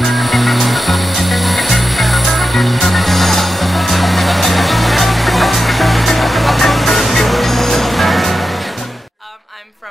Um,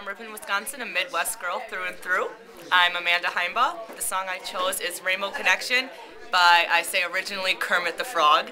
Ripon, Wisconsin, a Midwest girl through and through. I'm Amanda Heimbaugh. The song I chose is Rainbow Connection by, I say originally, Kermit the Frog.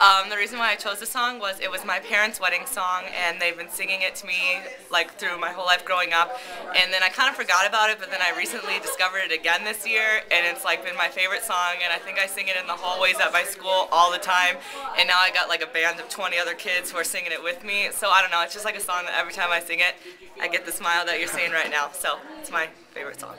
Um, the reason why I chose the song was it was my parents' wedding song, and they've been singing it to me like through my whole life growing up. And then I kind of forgot about it, but then I recently discovered it again this year, and it's like been my favorite song. And I think I sing it in the hallways at my school all the time. And now I got like a band of 20 other kids who are singing it with me. So I don't know, it's just like a song that every time I sing it, I get the smile that you're seeing right now. So it's my favorite song.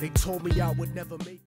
They told me I would never make